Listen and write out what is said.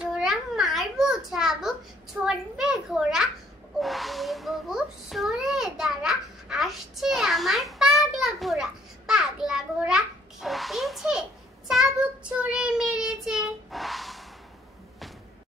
জোড়া মারবো ছাবো ছড়বে ঘোড়া